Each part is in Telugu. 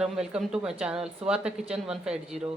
Welcome to my channel Suvartha kitchen one five zero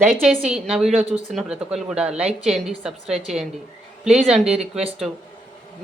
దయచేసి నా వీడియో చూస్తున్న ప్రతి ఒక్కరు కూడా లైక్ చేయండి సబ్స్క్రైబ్ చేయండి. ప్లీజ్ అండి రిక్వెస్ట్.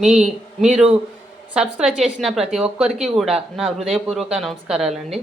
మీ మీరు సబ్స్క్రైబ్ చేసిన ప్రతి ఒక్కరికి కూడా నా హృదయపూర్వక నమస్కారాలండి.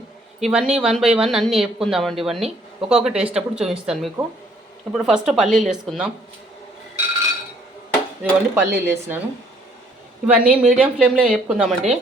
ఇవన్నీ వన్ బై వన్ అన్నీ వేపుకుందామండి ఇవన్నీ. ఒక్కొక్కటి వేసేటప్పుడు చూపిస్తాను మీకు. ఇప్పుడు ఫస్ట్ పల్లీలు వేసుకుందాం. ఇదిగోండి పల్లీలు వేసినాను. ఇవన్నీ మీడియం ఫ్లేమ్లో వేపుకుందామండి.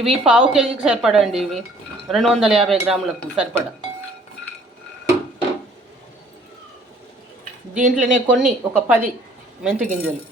ఇవి పావు కేజీకి సరిపడండి ఇవి. రెండు వందల యాభై గ్రాములకు సరిపడ. దీంట్లోనే కొన్ని ఒక పది మెంతి గింజలు.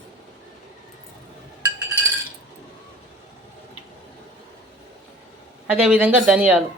అదేవిధంగా ధనియాలు.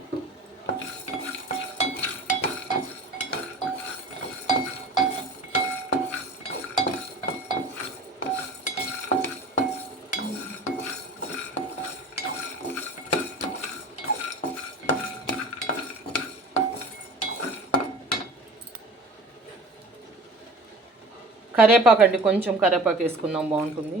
కరేపాకు అండి కొంచెం కరేపాకు వేసుకుందాం బాగుంటుంది.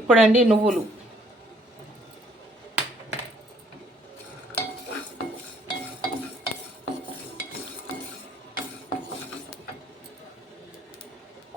ఇప్పుడండి నువ్వులు.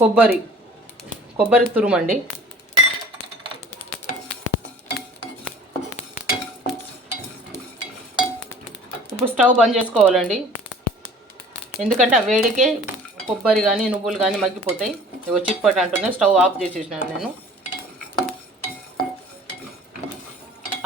కొబ్బరి. కొబ్బరి తురుమండి. ఇప్పుడు స్టవ్ బంద్ చేసుకోవాలండి. ఎందుకంటే ఆ వేడికే కొబ్బరి కానీ నువ్వులు కానీ మగ్గిపోతాయి. ఇవి చిట్పట్ అంటున్నాయి స్టవ్ ఆఫ్ చేసేసినాను నేను.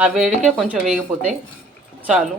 ఆ వేడికే కొంచెం వేగిపోతాయి. చాలు.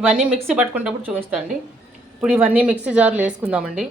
ఇవన్నీ మిక్సీ పట్టుకునేటప్పుడు చూపిస్తాండి ఇప్పుడు ఇవన్నీ మిక్సీ జార్లు వేసుకుందామండి.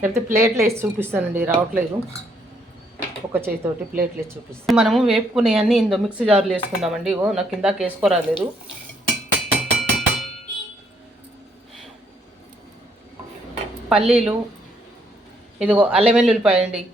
లేకపోతే ప్లేట్లు వేసి చూపిస్తానండి రావట్లేదు. ఒక చేతితోటి ప్లేట్లు వేసి చూపిస్తాను. మనము వేపుకునేవన్నీ ఇందో మిక్సీ జార్లు వేసుకుందామండి. ఓ నాకు ఇందాక వేసుకోరాలేదు. పల్లీలు ఇదిగో అల్లం వెల్లుల్లిపాయ అండి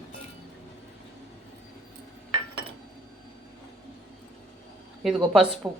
ఇదిగో పసుపు.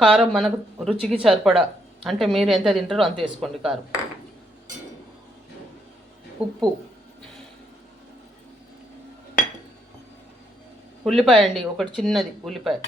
కారం మనకు రుచికి సరిపడా. అంటే మీరు ఎంత తింటారో అంత వేసుకోండి కారం. ఉప్పు. ఉల్లిపాయ అండి ఒకటి చిన్నది ఉల్లిపాయ.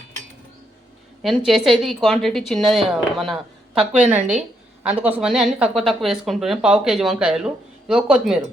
నేను చేసేది ఈ క్వాంటిటీ చిన్నది మన తక్కువేనండి. అందుకోసమని అన్ని తక్కువ తక్కువ వేసుకుంటున్నాను పావు కేజీ వంకాయలు ఇవో కొత్తిమీర.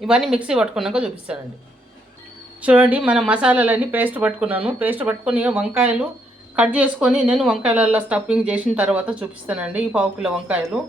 ఇవన్నీ మిక్సీ పట్టుకున్నాక చూపిస్తానండి. చూడండి మన మసాలాలన్నీ పేస్ట్ పట్టుకున్నాను. పేస్ట్ పట్టుకొని వంకాయలు కట్ చేసుకొని నేను వంకాయలలో స్టఫింగ్ చేసిన తర్వాత చూపిస్తానండి. ఈ పావు కిలో వంకాయలు.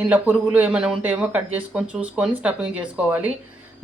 ఇంట్లో పురుగులు ఏమైనా ఉంటేమో కట్ చేసుకొని చూసుకొని స్టఫింగ్ చేసుకోవాలి.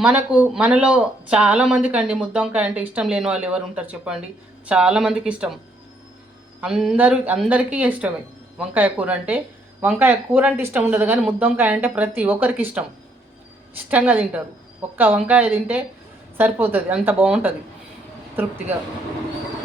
మనకు మనలో చాలామందికి అండి ముద్ద వంకాయ అంటే ఇష్టం లేని వాళ్ళు ఎవరు ఉంటారు చెప్పండి. చాలామందికి ఇష్టం. అందరు అందరికీ ఇష్టమే వంకాయ కూర అంటే. వంకాయ కూర అంటే ఇష్టం ఉండదు కానీ ముద్ద వంకాయ అంటే ప్రతి ఒక్కరికి ఇష్టం. ఇష్టంగా తింటారు. ఒక్క వంకాయ తింటే సరిపోతుంది. అంత బాగుంటుంది. తృప్తిగా.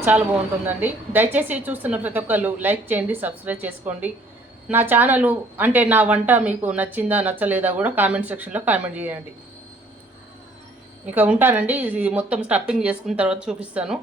చాలా బాగుంటుందండి. దయచేసి చూస్తున్న ప్రతి ఒక్కళ్ళు లైక్ చేయండి సబ్స్క్రైబ్ చేసుకోండి. నా ఛానల్ అంటే నా వంట మీకు నచ్చిందా నచ్చలేదా కూడా కామెంట్ సెక్షన్లో కామెంట్ చేయండి. ఇక ఉంటానండి. ఇది మొత్తం స్టఫింగ్ చేసుకున్న తర్వాత చూపిస్తాను.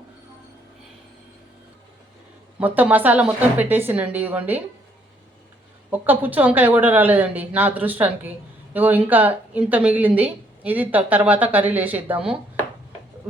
మొత్తం మసాలా మొత్తం పెట్టేసినండి ఇదిగోండి ఒక్క పుచ్చు వంకాయ కూడా రాలేదండి నా అదృష్టానికి. ఇగో ఇంకా ఇంత మిగిలింది. ఇది తర్వాత కర్రీలు వేసేద్దాము.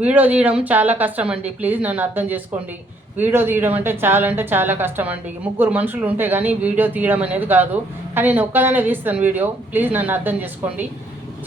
వీడియో తీయడం చాలా కష్టం అండి ప్లీజ్ నన్ను అర్థం చేసుకోండి. వీడియో తీయడం అంటే చాలా అంటే చాలా కష్టం అండి ముగ్గురు మనుషులు ఉంటే కానీ వీడియో తీయడం అనేది కాదు. కానీ నేను ఒక్కదానే తీస్తాను వీడియో. ప్లీజ్ నన్ను అర్థం చేసుకోండి.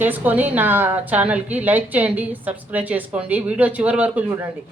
చేసుకొని నా ఛానల్కి లైక్ చేయండి సబ్స్క్రైబ్ చేసుకోండి. వీడియో చివరి వరకు చూడండి.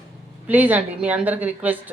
ప్లీజ్ అండి మీ అందరికి రిక్వెస్ట్.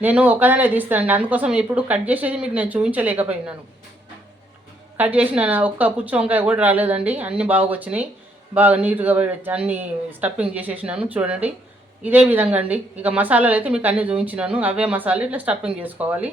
నేను ఒక్కదానే తీస్తానండి. అందుకోసం ఇప్పుడు కట్ చేసేది మీకు నేను చూపించలేకపోయినాను. కట్ చేసిన ఒక్క పుచ్చు వంకాయ కూడా రాలేదండి. అన్నీ బాగా వచ్చినాయి. బాగా నీట్గా అన్ని స్టఫింగ్ చేసేసినాను చూడండి. ఇదే విధంగా అండి. ఇక మసాలాలు అయితే మీకు అన్నీ చూపించినాను. అవే మసాలా ఇట్లా స్టఫింగ్ చేసుకోవాలి.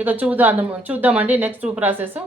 ఇక చూద్దాం చూద్దామండి నెక్స్ట్ ప్రాసెస్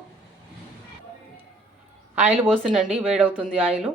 ఆయిల్ పోసిందండి వేడవుతుంది ఆయిల్.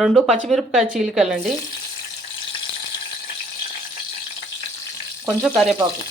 రెండు పచ్చిమిరపకాయ చీలికలండి. కొంచెం కరివేపాకు.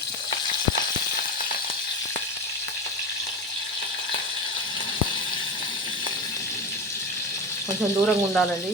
కొంచెం దూరంగా ఉండాలండి.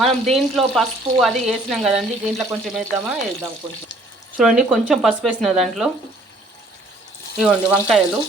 మనం దీంట్లో పసుపు అది వేసినాం కదండి దీంట్లో కొంచెం వేద్దామా? వేద్దాం కొంచెం. చూడండి కొంచెం పసుపు వేసిన దాంట్లో. ఇవ్వండి వంకాయలు.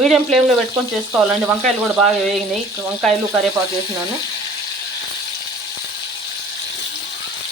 మీడియం ఫ్లేమ్లో పెట్టుకొని చేసుకోవాలండి. వంకాయలు కూడా బాగా వేగినాయి. వంకాయలు కరివేపాకు వేసినాను.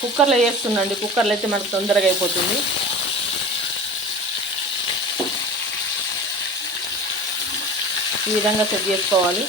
కుక్కర్లో వేస్తున్నాండి. కుక్కర్లో అయితే మనకు తొందరగా అయిపోతుంది. ఈ విధంగా సెట్ చేసుకోవాలి.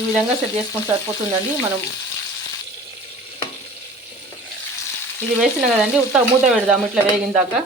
ఈ విధంగా సెట్ చేసుకుంటే సరిపోతుందండి. మనం ఇది వేసిన కదండి ఉత్త మూత పెడదాం ఇట్లా వేగిన దాకా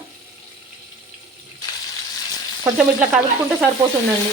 కొంచెం ఇట్లా కలుపుకుంటే సరిపోతుందండి.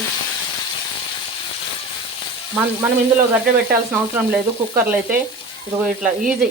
మన మనం ఇందులో గడ్డ పెట్టాల్సిన అవసరం లేదు. కుక్కర్లో అయితే ఇదిగో ఇట్లా ఈజీ.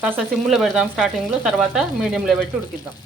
కాస్త సిమ్లో పెడదాం స్టార్టింగ్లో తర్వాత మీడియంలో పెట్టి ఉడికిద్దాం.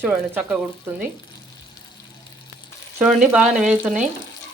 చూడండి చక్కగా ఉడుకుతుంది. చూడండి బాగానే వేగుతున్నాయి.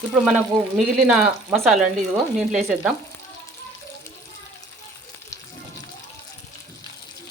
ఇప్పుడు మనకు మిగిలిన మసాలా అండి ఇదిగో దీంట్లో వేసేద్దాం.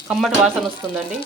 కమ్మటి వాసన వస్తుందండి.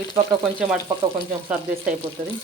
ఇటు పక్క కొంచెం అటు పక్క కొంచెం సర్దేస్తే అయిపోతుంది.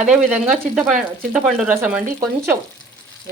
అదేవిధంగా చింతపండు చింతపండు రసం అండి. కొంచెం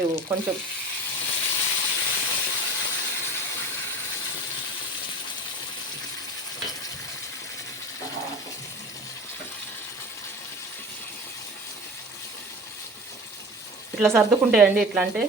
ఇవ్వు, కొంచెం. ఇట్లా సర్దుకుంటాయండి ఇట్లా అంటే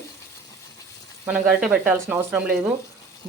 మనం గరిటె పెట్టాల్సిన అవసరం లేదు.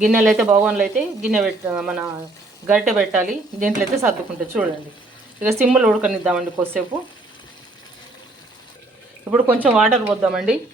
గిన్నెలు అయితే బగోన్లు అయితే గిన్నె పెట్ట మన గరిటె పెట్టాలి. దీంట్లో అయితే సర్దుకుంటే చూడండి. ఇక సిమ్ములు ఉడకనిద్దామండి కొద్దిసేపు. ఇప్పుడు కొంచెం వాటర్ పోద్దామండి.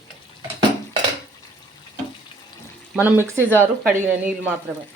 మనం మిక్సీ జారు కడిగిన నీళ్ళు మాత్రమే.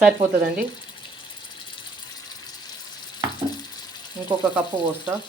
సరిపోతుందండి. ఇంకొక కప్పు పోస్తా.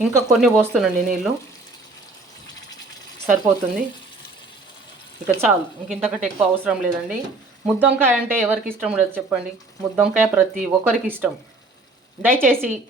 ఇంకా కొన్ని పోస్తానండి నీళ్ళు. సరిపోతుంది. ఇక చాలు. ఇంక ఇంతకంటే ఎక్కువ అవసరం లేదండి. ముద్దంకాయ అంటే ఎవరికి ఇష్టం లేదు చెప్పండి. ముద్దంకాయ ప్రతి ఒక్కరికి ఇష్టం. దయచేసి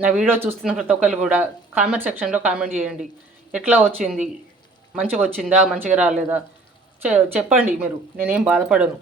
నా వీడియో చూస్తున్న ప్రతి ఒక్కరు కూడా కామెంట్ సెక్షన్లో కామెంట్ చేయండి. ఎట్లా వచ్చింది? మంచిగా వచ్చిందా? మంచిగా రాలేదా? చె- చెప్పండి మీరు. నేనేం బాధపడను.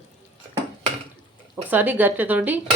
ఒకసారి గట్టెతోటి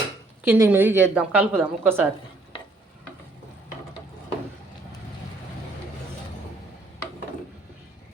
కిందికి మీదకి చేద్దాం. కలుపుదాం ఒక్కసారి.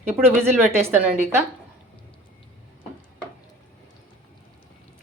ఇప్పుడు విజిల్ పెట్టేస్తానండి ఇక?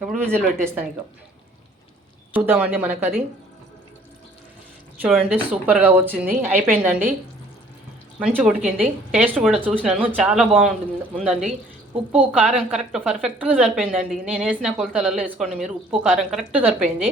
ఇప్పుడు విజిల్ పెట్టేస్తాను ఇక? చూద్దామండి మన కర్రీ చూడండి సూపర్గా వచ్చింది. అయిపోయిందండి. మంచిగా ఉడికింది. టేస్ట్ కూడా చూసినాను. చాలా బాగుంటుంది ఉందండి ఉప్పు కారం కరెక్ట్ పర్ఫెక్ట్గా సరిపోయిందండి. నేను వేసిన కొలతలలో వేసుకోండి మీరు. ఉప్పు కారం కరెక్ట్ సరిపోయింది.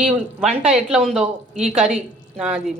ఈ వంట ఎట్లా ఉందో ఈ కర్రీ అది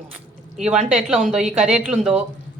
ఈ వంట ఎట్లా ఉందో ఈ కర్రీ ఎట్లుందో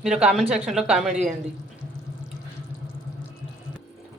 మీరు కామెంట్ సెక్షన్లో కామెంట్ చేయండి.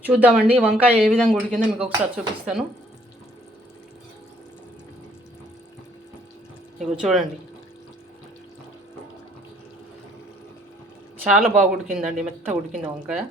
చూద్దామండి వంకాయ ఏ విధంగా ఉడికిందో మీకు ఒకసారి చూపిస్తాను. ఇగో చూడండి. చాలా బాగా ఉడికిందండి మెత్తగా ఉడికింది వంకాయ.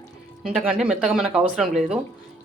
ఇంతకంటే మెత్తగా మనకు అవసరం లేదు.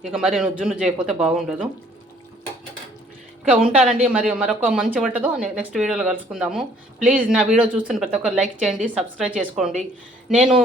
ఇక మరి నుజ్జు నుజ్జు అయిపోతే బాగుండదు. ఇంకా ఉంటారండి. మరి మరొక మంచి వంటతో నెక్స్ట్ వీడియోలో కలుసుకుందాము. ప్లీజ్ నా వీడియో చూస్తున్న ప్రతి ఒక్కరు లైక్ చేయండి సబ్స్క్రైబ్ చేసుకోండి. నేను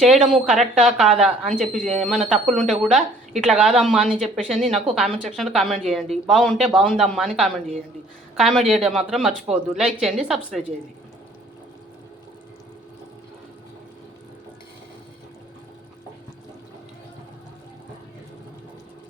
చేయడము కరెక్టా కాదా అని చెప్పి ఏమైనా తప్పులు ఉంటే కూడా ఇట్లా కాదమ్మా అని చెప్పేసి నాకు కామెంట్ సెక్షన్లో కామెంట్ చేయండి. బాగుంటే బాగుందమ్మా అని కామెంట్ చేయండి. కామెంట్ చేయడం మాత్రం మర్చిపోవద్దు. లైక్ చేయండి సబ్స్క్రైబ్ చేయండి.